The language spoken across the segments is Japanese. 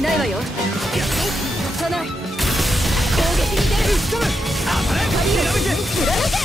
しないわよ。押さない攻撃に出る。打ち込む当たれ光をひらめけ貫け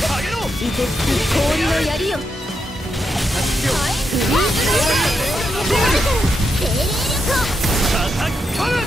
下げろいてつく氷の槍よ。フリーズ精霊力叩き込む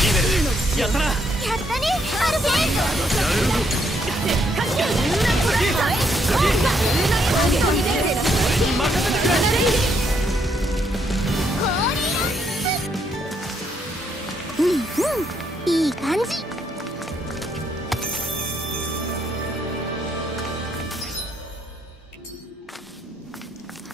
ヒメルやったなやったねアルフェン攻撃に出る俺に任せてくれ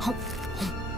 好。嗯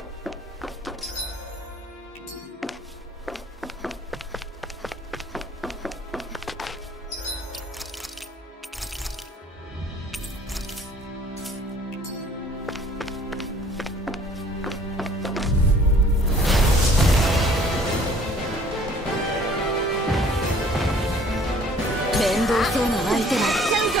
面倒そうな相手だちゃうぞ。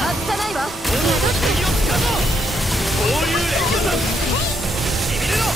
当たれ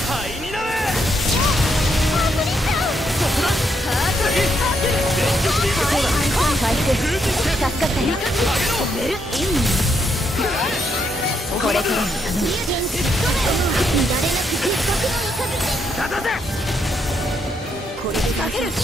はいになれこれからも頼む乱れなく鉄角の雷立たせこれでかける。今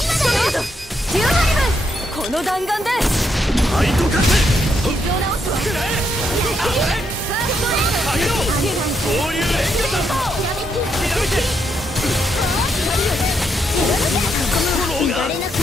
だよデュアハリブンこの弾丸でハイトカツ傷を直すわくらえファーストレイ上げろ恐竜連魚だ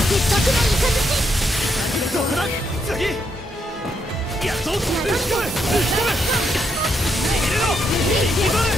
が乱れなく鉄角の特段次やっと打ち込め打ち込めしびれろ。引き込め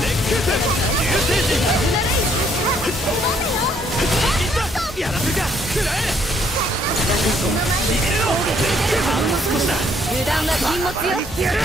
熱血流星人いったやらせかくらえしびれろ熱血あと少しだ油断は禁物よいってやるよ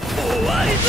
終わりだ。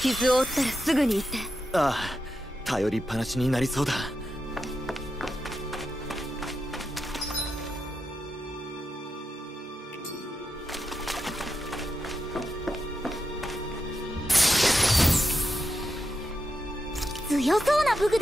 傷を負ったらすぐに行って。ああ頼りっぱなしになりそうだ。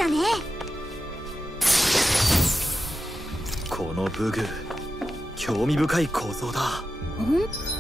だね。この武具興味深い構造だ。ん？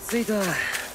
と着いた。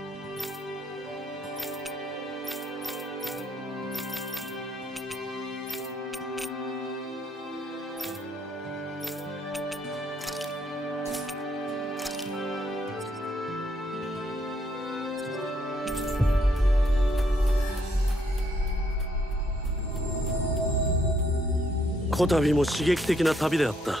こたびも刺激的な旅であった。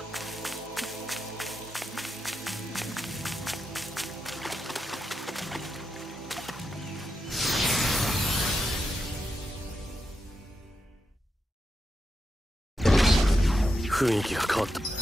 雰囲気が変わった。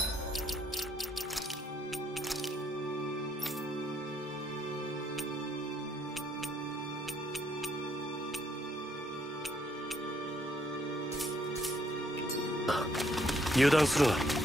油断するな。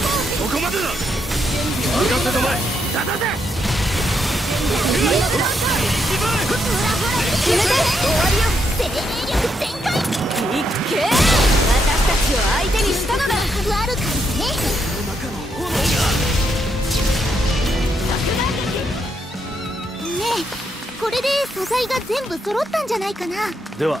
では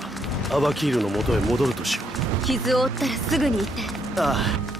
アバキールの元へ戻るとしよう。傷を負ったらすぐに行って。ああ。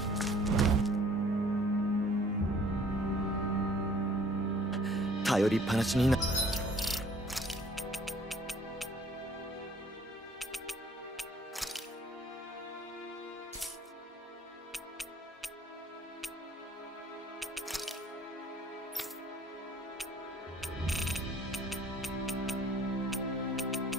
頼りっぱなしにな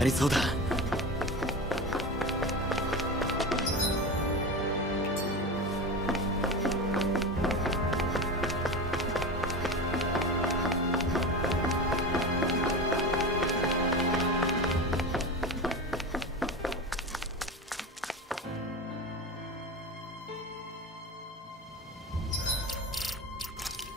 ありそうだ。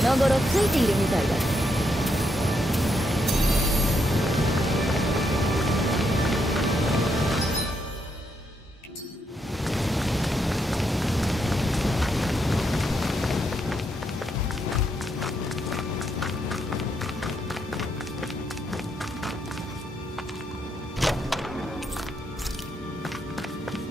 この頃ついているみたいだ。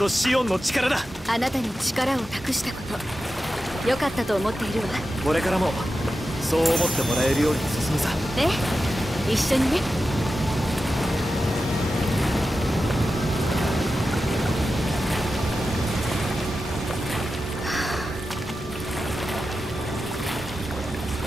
とシオンの力だ。あなたに力を託したこと良かったと思っているわ。これからもそう思ってもらえるように進むさ。え？え一緒にね？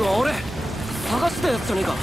あれ？探したやつじゃねえか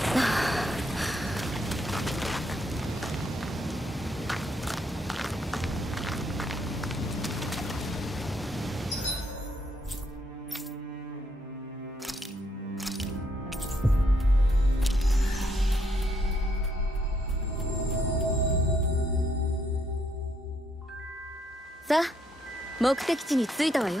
目的地に着いたわよ。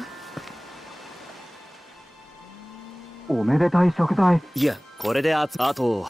おめでたい食材。いやこれであつあと。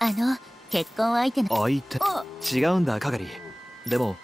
あの結婚相手の。相手。違うんだ係。でも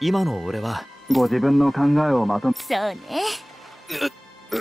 今の俺は。ご自分の考えをまとめ。そうね。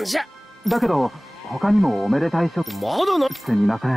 じゃ。だけど他にもおめでたい食まだな。すみませ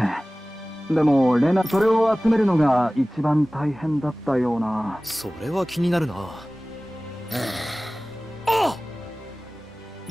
ん。でもレナそれを集めるのが一番大変だったような。それは気になるな。あ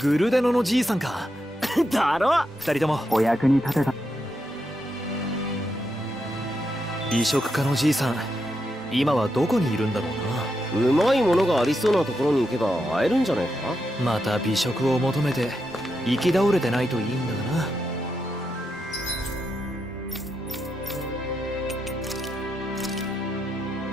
グルデノのじいさんか？だろ？二人とも。お役に立てた。美食家のじいさん今はどこにいるんだろうな？うまいものがありそうなところに行けば会えるんじゃないか？また美食を求めて行き倒れてないといいんだがな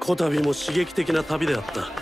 こたびも刺激的な旅であった。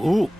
おう。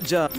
じゃあ。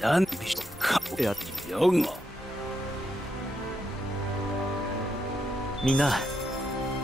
なんでかやよんみんな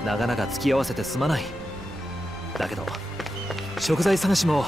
長々付き合わせてすまない。だけど食材探しも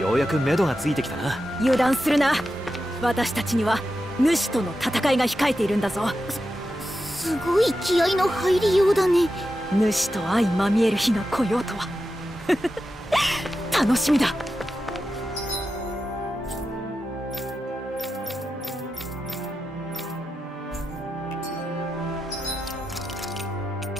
ようやく目処がついてきたな。油断するな。私たちには主との戦いが控えているんだぞ。すごい気合の入りようだね。主と相まみえる日が来ようとは。楽しみだ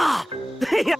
が主かいや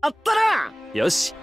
あったなよし。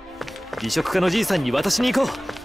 美食家のじいさんに渡しに行こう。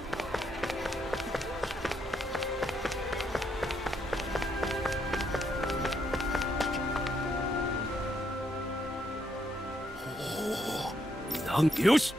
よし。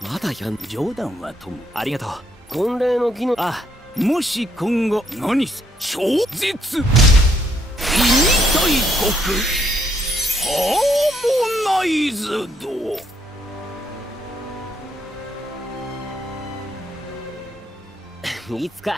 まだやん冗談はとも。ありがとう。婚礼の儀の。あもし今後何す超絶。意味大国。ハーモナイズド。いつか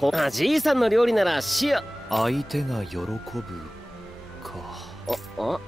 こあじいさんの料理ならしよ相手が喜ぶか。ああ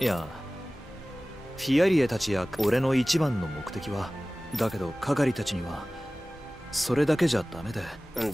いやフィアリエたちや俺の一番の目的はだけど係たちにはそれだけじゃダメで。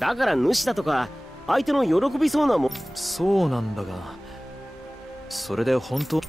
だから主だとか相手の喜びそうなもん。そうなんだがそれで本当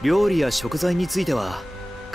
料理や食材については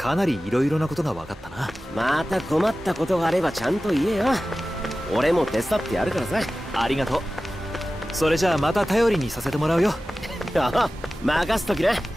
かなり色々なことが分かったな。また困ったことがあればちゃんと言えよ。俺も手伝ってやるからさ。ありがとう。それじゃあまた頼りにさせてもらうよ。あ任すときな。と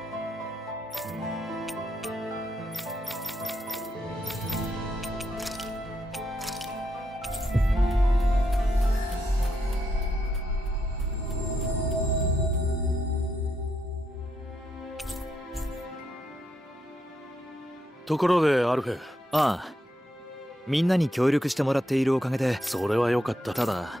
みんなに協力してもらっているおかげでそれは良かった。ただ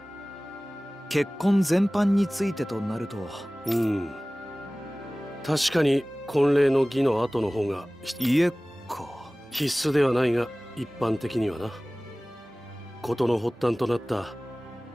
結婚全般についてとなるとうん。確かに婚礼の儀の後の方が家か必須ではないが一般的にはな。事の発端となった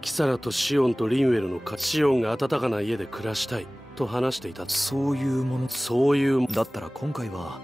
キサラとシオンとリンウェルのかシオンが温かな家で暮らしたいと話していた。そういうもの。そういうだったら今回は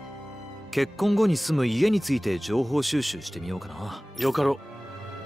結婚後に住む家について情報収集してみようかな。よかろ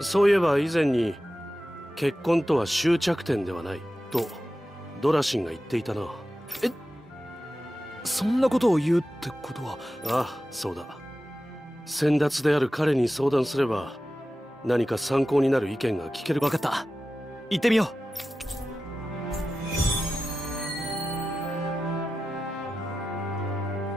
そういえば以前に結婚とは終着点ではない。とドラシンが言っていたな。そんなことを言うってことは。ああそうだ。先達である彼に相談すれば何か参考になる意見が聞ける。分かった。行ってみよう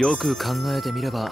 よく考えてみれば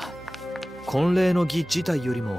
婚礼の儀自体よりも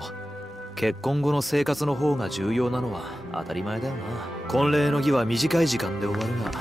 結婚後の生活の方が重要なのは当たり前だよな。婚礼の儀は短い時間で終わるが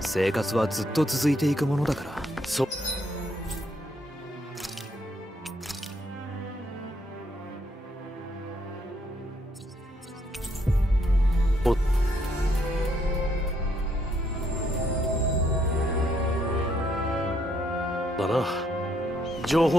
生活はずっと続いていくものだから。そ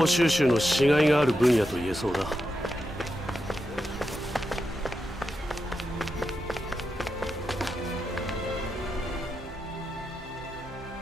収集のしがいがある分野と言えそうだ。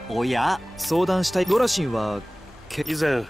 おや相談したい。ドラシンはけ以前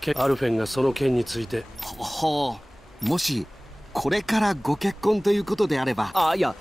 ケアルフェンがその件について。ほほうもしこれからご結婚ということであれば。あいや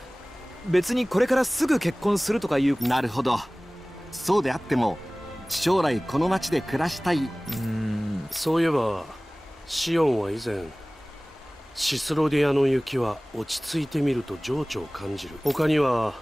別にこれからすぐ結婚するとかいう。なるほど。そうであっても将来この町で暮らしたい。うーんそういえばシオンは以前シスロディアの雪は落ち着いてみると情緒を感じる。他には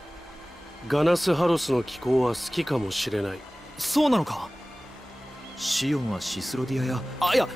ガナスハロスの気候は好きかもしれない。そうなのか？シオンはシスロディアや？あいや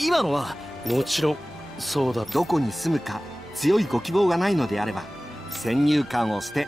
今のはもちろんそうだどこに住むか強いご希望がないのであれば先入観を捨て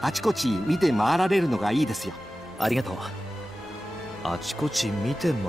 あちこち見て回られるのがいいですよ。ありがとうあちこち見て回る。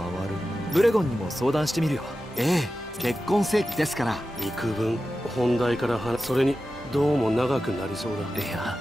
ブレゴンにも相談してみるよ。ええ結婚世紀ですから。幾分本題から話それにどうも長くなりそうだ。いや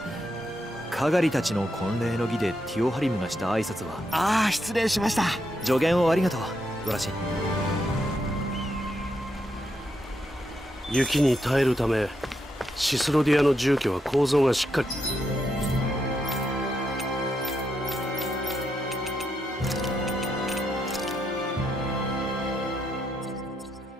カガリたちの婚礼の儀でティオハリムがした挨拶は。ああ失礼しました。助言をありがとう。ドラシ雪に耐えるためシスロディアの住居は構造がしっかり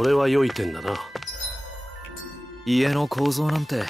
それは良い点だな。家の構造なんて。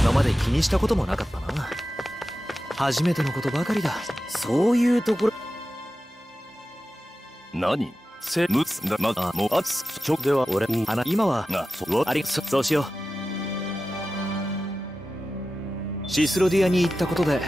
今まで気にしたこともなかったな。初めてのことばかりだ。そういうところ。何？せむつななもあつちょでは俺うん。あな今はなそわありそそうしよう。シスロディアに行ったことで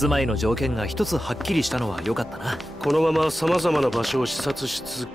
住まいの条件が一つはっきりしたのは良かったな。このまま様々な場所を視察し続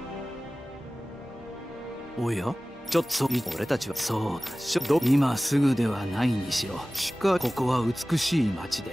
おや？ちょっと俺たちは。そうしょ。ど今すぐではないにしろ。しかここは美しい町で。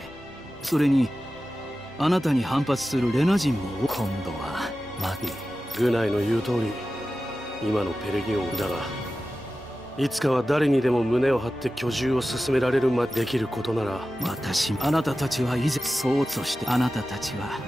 それにあなたに反発するレナ人も今度はマギグナイの言う通り今のペレギオンだがいつかは誰にでも胸を張って居住を進められるまでできることなら私あなたたちは以前そうそしてあなたたちは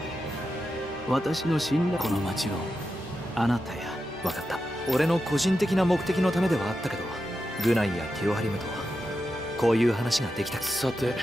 私の信頼この町をあなたや分かった。俺の個人的な目的のためではあったけどグナイやティオハリムとこういう話ができた。さて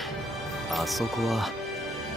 あそこは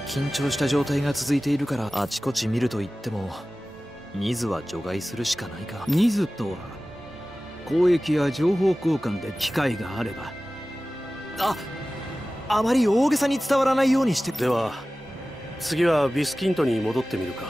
緊張した状態が続いているからあちこち見ると言ってもニズは除外するしかないか。ニズとは交易や情報交換で機会があれば。ああまり大げさに伝わらないようにしてでは次はビスキントに戻ってみるか。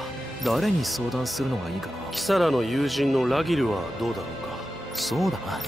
誰に相談するのがいいかな。キサラの友人のラギルはどうだろうか。そうだな。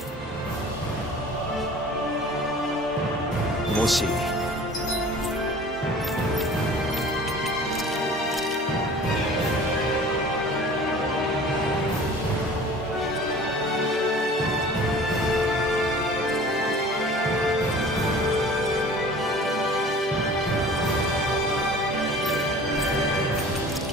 もし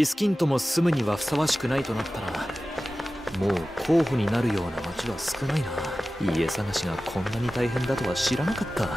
ビスキントも住むにはふさわしくないとなったらもう候補になるような町は少ないな。家探しがこんなに大変だとは知らなかった。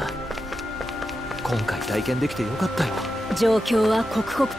今回体験できてよかったよ。状況は刻々。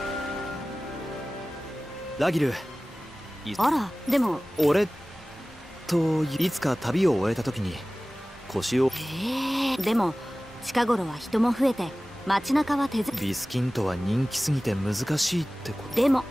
ラギル。いあらでも。俺といつか旅を終えた時に腰をへえでも近頃は人も増えて街中は手ずビスキントは人気すぎて難しいってこと。でも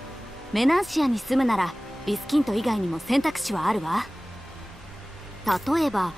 メナンシアに住むならビスキント以外にも選択肢はあるわ。例えば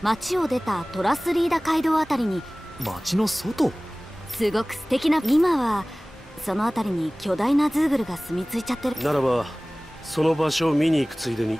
街を出たトラスリーダ街道あたりに町の外？すごく素敵な今はそのあたりに巨大なズーグルが住み着いちゃってる。ならばその場所を見に行くついでに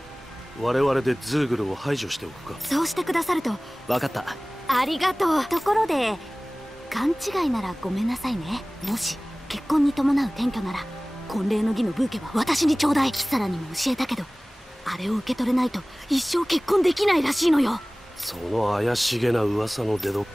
我々でズーグルを排除しておくか。そうしてくださると。分かった。ありがとう。ところで勘違いならごめんなさいね。もし結婚に伴う転居なら婚礼の儀のブーケは私にちょうだいキサラにも教えたけどあれを受け取れないと一生結婚できないらしいのよ。その怪しげな噂の出ど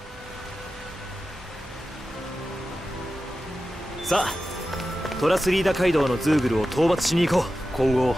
さあトラスリーダ街道のズーグルを討伐しに行こう。今後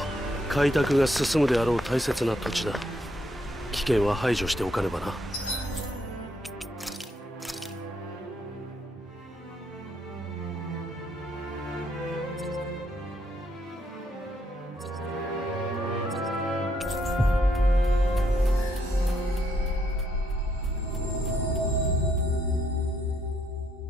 開拓が進むであろう大切な土地だ。危険は排除しておかねばな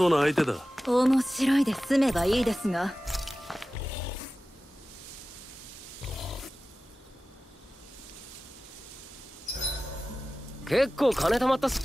そうな相手だ。面白いで済めばいいですが。結構金貯まったし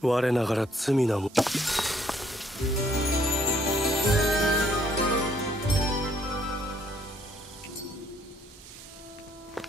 我ながら罪なも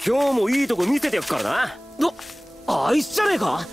今日もいいとこ見せてやっからな。ああいつじゃねえか？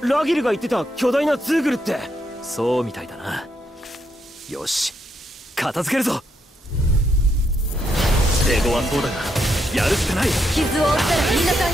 ラギルが言ってた巨大なツーグルって。そうみたいだな。よし片付けるぞ。レゴはそうだがやるしかない。傷を負ったら言いなさい。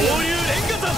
合流連火山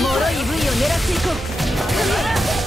脆い。部位を狙っていこう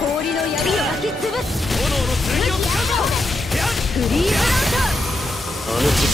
氷の槍を焼き潰す炎の剣を使フリーブラウあの土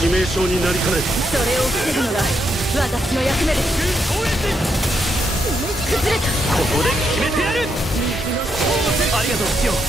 致命傷になりかねトそれを防ぐのが私の役目です崩れたここで決めてやるありがとうシオもう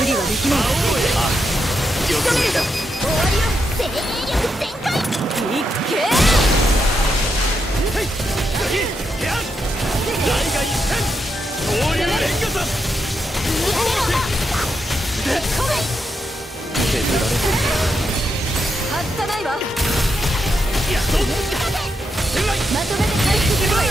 無理はできないあよく見えた終わりよ精鋭力全開いっけはい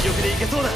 気力でいけそうだ。こ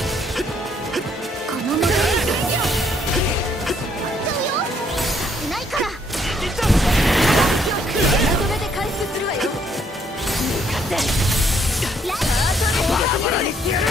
のまま。ないからまとめて回復するわよ。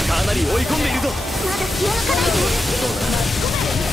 かなり追い込んでいるぞまだ気を抜かないで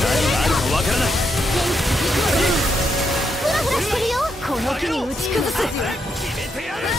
何があるかわからないフラフラしてるよ。この木に打ち崩す。決めてやる。ラ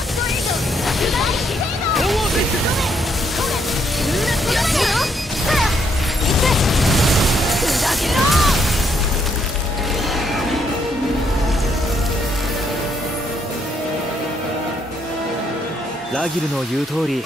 ギルの言う通り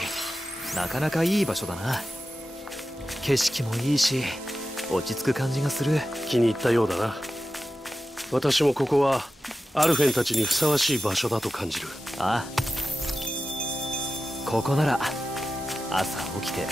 なかなかいい場所だな。景色もいいし落ち着く感じがする。気に入ったようだな。私もここはアルフェンたちにふさわしい場所だと感じる。ああ。ここなら朝起きて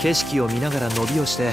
景色を見ながら伸びをして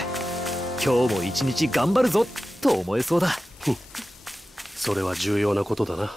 今日も一日頑張るぞと思えそうだ。それは重要なことだな。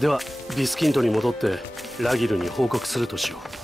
ではビスキントに戻ってラギルに報告するとしよう。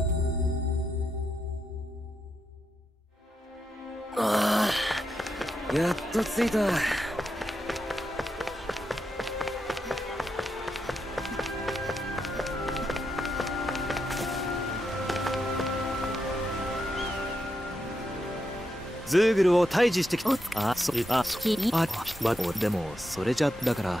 グルを退治してきた。おあそいあき。あまおでもそれじゃだから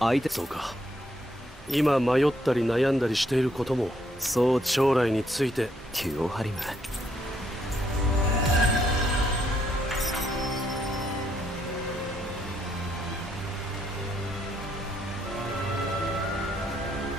相手そうか。今迷ったり悩んだりしていることもそう将来について。テュオハリム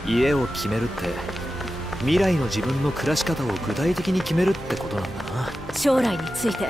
家を決めるって未来の自分の暮らし方を具体的に決めるってことなんだな。将来について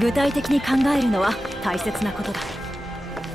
具体的に考えるのは大切なことだ。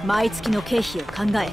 毎月の経費を考え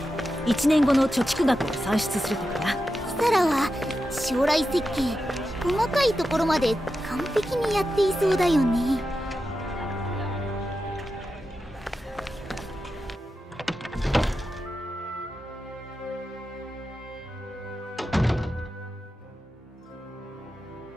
1年後の貯蓄額を算出するとかな。キサラは将来設計細かいところまで完璧にやっていそうだよね。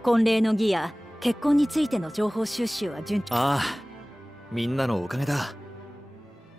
婚礼の儀や結婚についての情報収集は順調。ああみんなのおかげだ。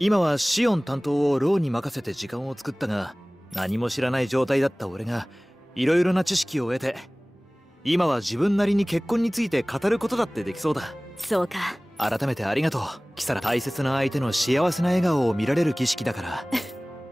今はシオン担当をローに任せて時間を作ったが何も知らない状態だった俺がいろいろな知識を得て今は自分なりに結婚について語ることだってできそうだ。そうか。改めてありがとう。キサラ大切な相手の幸せな笑顔を見られる儀式だから。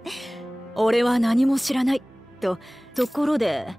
俺は何も知らない。とところで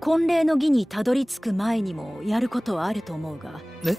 婚礼の儀にたどり着く前にもやることはあると思うが。え？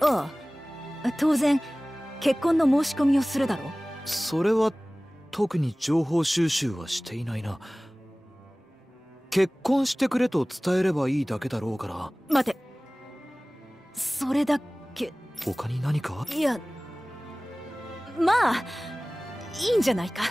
ああ当然結婚の申し込みをするだろそれは特に情報収集はしていないな。結婚してくれと伝えればいいだけだろうから。待て。それだけ。他に何か？いやまあいいんじゃないか。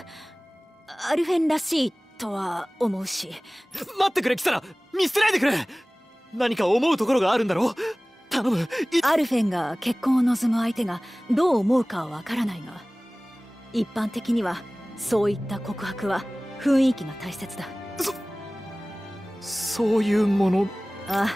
アルフェンらしいとは思うし。待ってくれキサラ。見捨てないでくれ。何か思うところがあるんだろう頼む。アルフェンが結婚を望む相手がどう思うかはわからないが一般的にはそういった告白は雰囲気が大切だ。そういうもの？ああ。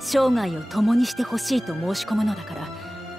生涯を共にしてほしいと申し込むのだから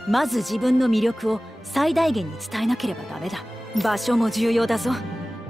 まず自分の魅力を最大限に伝えなければダメだ。場所も重要だぞ。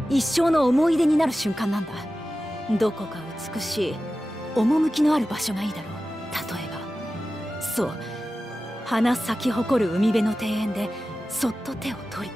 一生の思い出になる瞬間なんだ。どこか美しい趣のある場所がいいだろう。例えばそう花咲き誇る海辺の庭園でそっと手を取り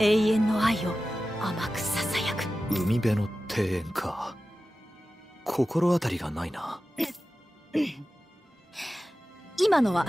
永遠の愛を甘くささやく。海辺の庭園か。心当たりがないな。今のは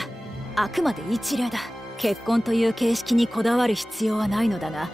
あくまで一例だ。結婚という形式にこだわる必要はないのだが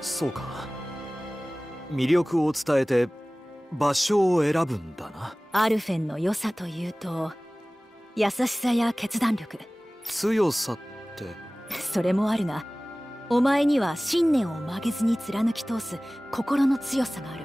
そうか。魅力を伝えて場所を選ぶんだな。アルフェンの良さというと優しさや決断力。強さって？それもあるがお前には信念を曲げずに貫き通す心の強さがある。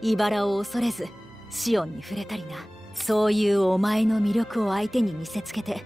茨を恐れずシオンに触れたりな。そういうお前の魅力を相手に見せつけて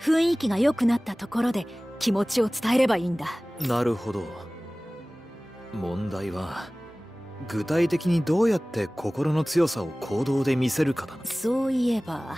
雰囲気が良くなったところで気持ちを伝えればいいんだ。なるほど。問題は具体的にどうやって心の強さを行動で見せるかだな。そういえば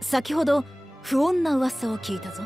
先ほど不穏な噂を聞いたぞ。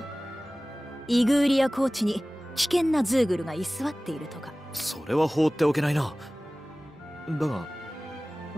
イグーリアコーチに危険なズーグルが居座っているとか。それは放っておけないな。だが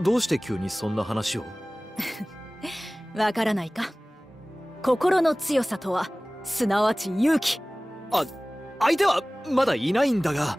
どうして急にそんな話を？わからないか。心の強さとはすなわち勇気。あ相手はまだいないんだが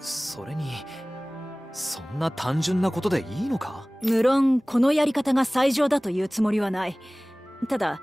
それにそんな単純なことでいいのか？無論このやり方が最上だというつもりはない。ただ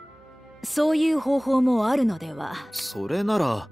そういう方法もあるのでは。それなら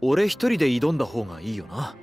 俺一人で挑んだ方がいいよな。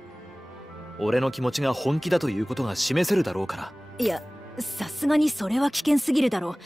俺の気持ちが本気だということが示せるだろうから。いやさすがにそれは危険すぎるだろ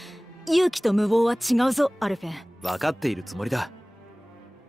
う。勇気と無謀は違うぞアルフェン。分かっているつもりだ。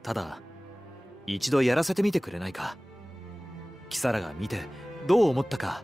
ただ一度やらせてみてくれないか？キサラが見てどう思ったか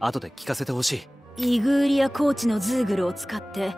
後で聞かせてほしい。イグーリアコーチのズーグルを使って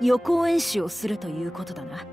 予行演習をするということだな。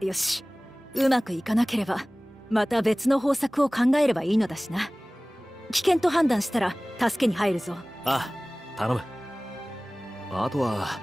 よしうまくいかなければまた別の方策を考えればいいのだしな。危険と判断したら助けに入るぞ。ああ頼む。あとは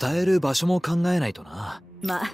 伝える場所も考えないとな。まあ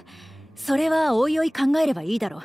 それはおいおい考えればいいだろ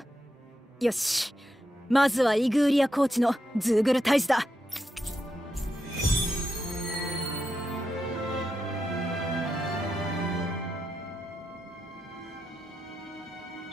う。よしまずはイグーリアコーチのズーグル大使だ。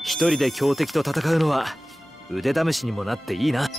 一人で強敵と戦うのは腕試しにもなっていいな。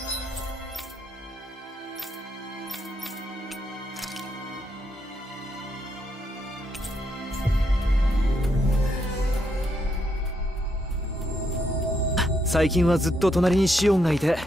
最近はずっと隣にシオンがいて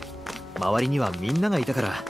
周りにはみんながいたから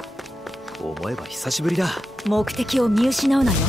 思えば久しぶりだ。目的を見失うなよ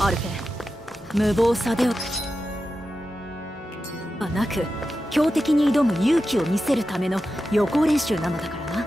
アルフェ無謀さではなく強敵に挑む勇気を見せるための予行練習なのだからな。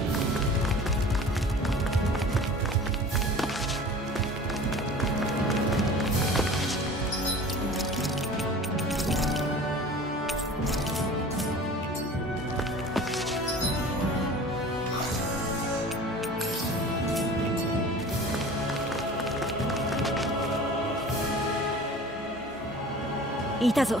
たぞ。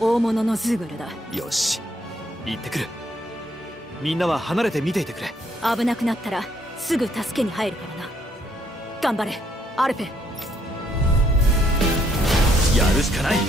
大物のズーグルだ。よし。行ってくる。みんなは離れて見ていてくれ。危なくなったらすぐ助けに入るからな。頑張れ。アルペやるしかない。くら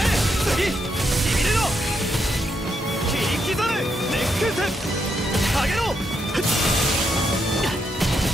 え次しびれろ切り刻む熱空戦かげろ。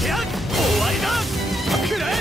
いや終わりだ。くらえ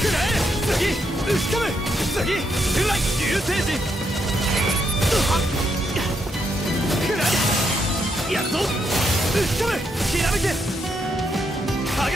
くらえ次。打ち込む次うらい流星人フライやるぞ。打ち込むひらめけかげ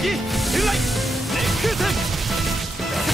次襲来熱空戦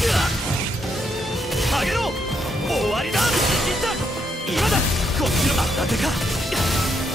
うわかげろ終わりだいった今だこっちのあなたか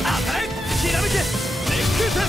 当たれひらめけ熱空戦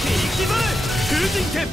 切り刻む風神剣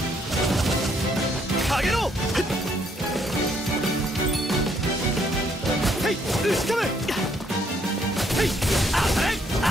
かげろはい打ち込むはい当たれあ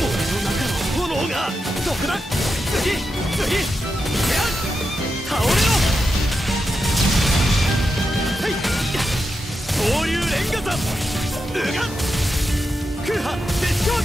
俺の中の炎がどこだ次次や倒れろはい昇竜連火山う空波絶衝撃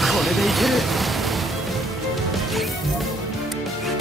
これでいける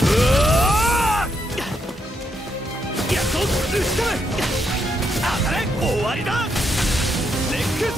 うわー。やっと打ち込む当たれ終わりだ。愛が一変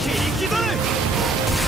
切り開くはっ現象開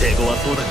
手強はそうだが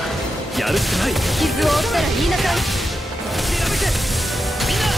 やるしかない。傷を負ったら言いなさい。調べて。みんな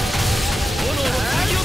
炎の剣を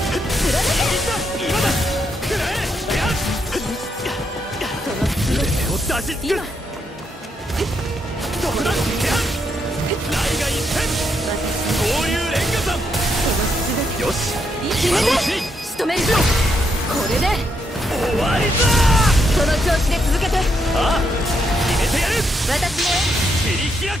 開くはっ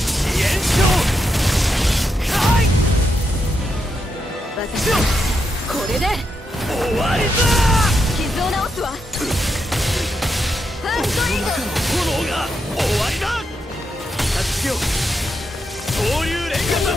支援症開私これで終わりだ。傷を治すわファーストエイド炎が終わりだ。威嚇しよう合流レンガさんあ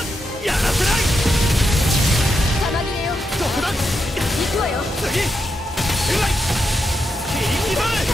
あやらせない。玉切れよどこだ行くわよ。次。うわい。切り刻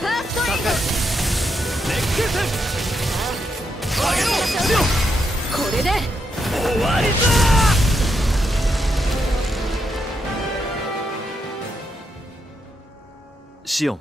ファーストエイド。飛ぶ相手は任せてくらえ外さないわウーナコラッタウーナゲシットくらえ当たれやっ凍てつく氷の槍よフリーズランター調べて風水剣切り刻むチームの必要ファーストエイドレックさん上げろこれで終わりだシオン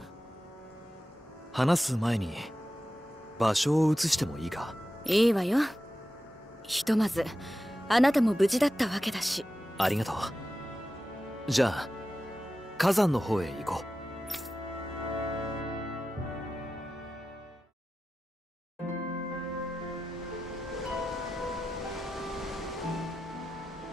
話す前に場所を移してもいいかいいわよひとまずあなたも無事だったわけだしありがとうじゃあ火山の方へ行こう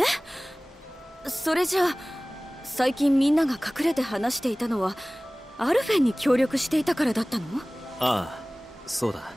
え？それじゃあ最近みんなが隠れて話していたのはアルフェンに協力していたからだったの？ああそうだ。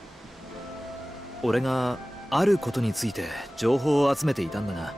俺があることについて情報を集めていたんだが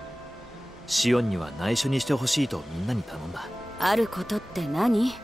シオンには内緒にしてほしいとみんなに頼んだ。あることって何？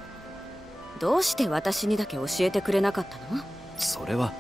どうして私にだけ教えてくれなかったの？それは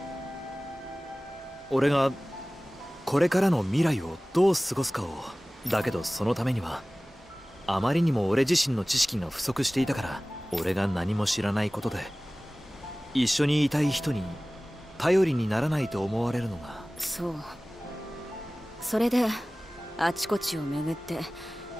俺がこれからの未来をどう過ごすかをだけどそのためにはあまりにも俺自身の知識が不足していたから俺が何も知らないことで一緒にいたい人に頼りにならないと思われるのが。そう。それであちこちを巡って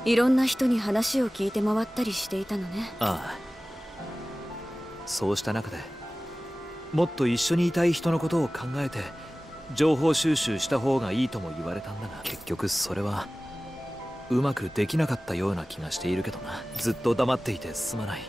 いろんな人に話を聞いて回ったりしていたのね。ああ。そうした中でもっと一緒にいたい人のことを考えて情報収集した方がいいとも言われたんだが結局それはうまくできなかったような気がしているけどな。ずっと黙っていてすまない。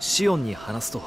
シオンに話すと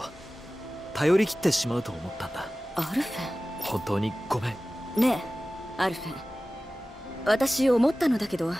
頼り切ってしまうと思ったんだ。アルフ本当にごめん。ェンねえアルフェン。私思ったのだけど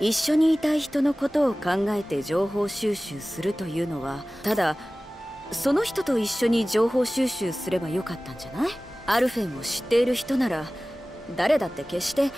一緒にいたい人のことを考えて情報収集するというのはただその人と一緒に情報収集すればよかったんじゃない？アルフェンを知っている人なら誰だって決して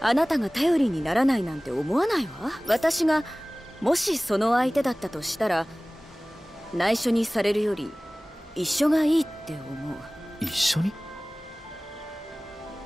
あなたが頼りにならないなんて思わないわ。私がもしその相手だったとしたら内緒にされるより一緒がいいって思う。一緒に？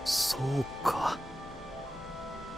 そうか。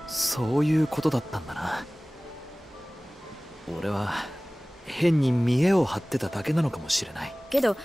そういうことだったんだな。俺は変に見栄を張ってただけなのかもしれない。けど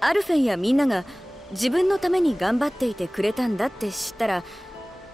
アルフェンやみんなが自分のために頑張っていてくれたんだって知ったら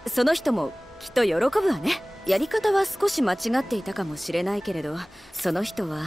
その人もきっと喜ぶわね。やり方は少し間違っていたかもしれないけれどその人は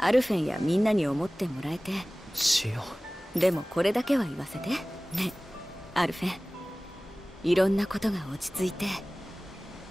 アルフェンやみんなに思ってもらえて。シオンでもこれだけは言わせて。ね。アルフェン。いろんなことが落ち着いて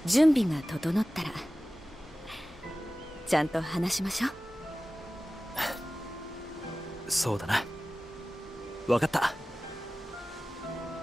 準備が整ったらちゃんと話しましょう。そうだな。分かった。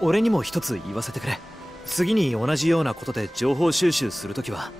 俺にも一つ言わせてくれ次に同じようなことで情報収集するときは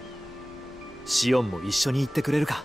シオンも一緒に行ってくれるか。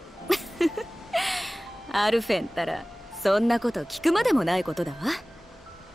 アルフェンたらそんなこと聞くまでもないことだわ。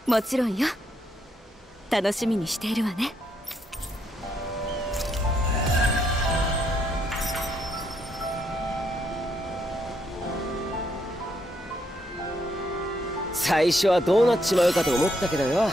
もちろんよ。楽しみにしているわね。最初はどうなっちまうかと思ったけどよ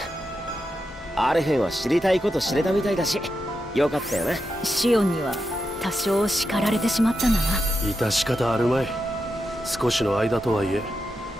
アルフェンは知りたいこと知れたみたいだしよかったよな。シオンには多少叱られてしまったんだな。致し方あるまい。少しの間とはいえ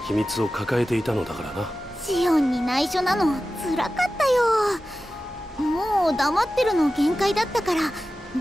秘密を抱えていたのだからな。シオンに内緒なのつらかったよ。もう黙ってるの限界だったから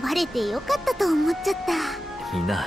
バレてよかったと思っちゃった。みんな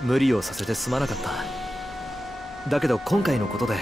無理をさせてすまなかった。だけど今回のことで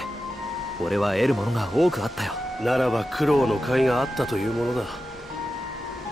俺は得るものが多くあったよならば苦労の甲斐があったというものだ。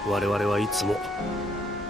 我々はいつも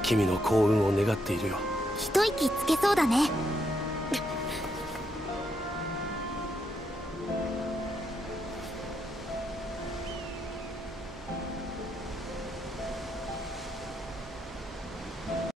君の幸運を願っているよ。一息つけそうだね。